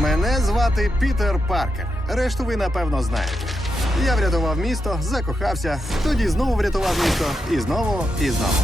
Мене звати Пітер Паркер. Решту ви напевно знаєте. Я врятував місто, закохався, тоді знову врятував місто, і знову, і знову.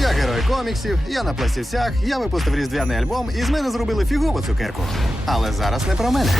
Я герой коміксів, я на пластівцях, я випустив різдвяний альбом, і з мене зробили фігову цукерку. Але зараз не про мене.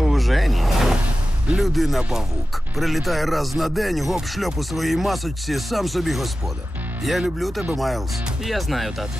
Уже ні. Людина павук. Прилітає раз на день, гоп шльоп у своїй масочці, сам собі господар. Я люблю тебе, Майлз. Я знаю, тату.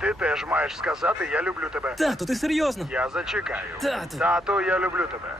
Ти теж маєш сказати, я люблю тебе. Тату, ти серйозно? Я зачекаю. Тату. Тату, я люблю тебе.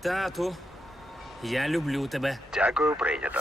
Тату, я люблю тебе. Дякую, прийнято.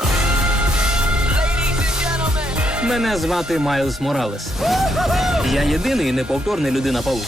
Мене звати Майлз Моралес. Я єдиний і неповторний людина павук.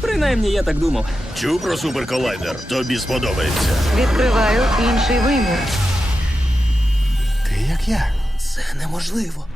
Принаймні, я так думав. Чув про суперколайдер? Тобі сподобається. Відкриваю інший вимір. Ти як я. Це неможливо.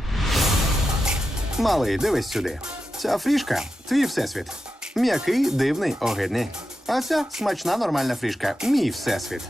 Малий, дивись сюди. Ця фрішка твій всесвіт. М'який, дивний, огидний. А ця смачна нормальна фрішка. Мій всесвіт.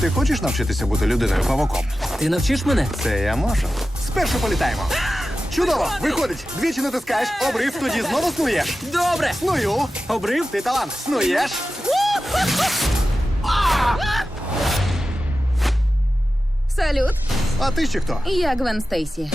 Ти хочеш навчитися бути людиною павуком? Ти навчиш мене? Це я можу. Спершу політаємо. Чудово! Виходить! Двічі натискаєш, обрив, тоді знову снуєш. Добре! Сную! Обрив? Ти талант! Снуєш! Салют, А ти ще хто? я Гвен Стейсі.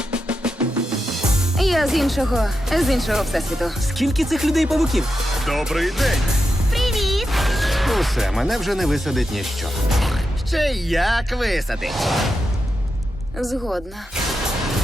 Я з іншого, з іншого всесвіту. Скільки цих людей павуків? Добрий день. Привіт! Усе, мене вже не висадить ніщо. Ще як висадить. Згодна.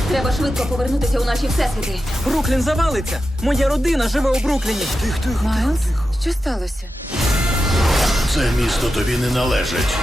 Треба швидко повернутися у наші всесвіти. Бруклін завалиться! Моя родина живе у Брукліні. Тих, тих, Майлз, що сталося? Це місто тобі не належить.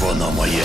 Воно моє.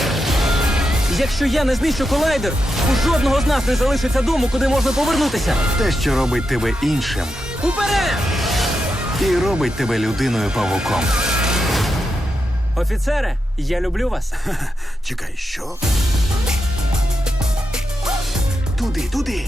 Якщо я не знищу колайдер, у жодного з нас не залишиться дому, куди можна повернутися. Те, що робить тебе іншим, Уперед! і робить тебе людиною павуком. Офіцере, я люблю вас. Чекай, що? Туди, туди.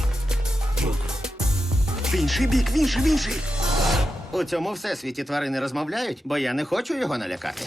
В інший бік, в інший, в інший. У цьому всесвіті тварини розмовляють, бо я не хочу його налякати.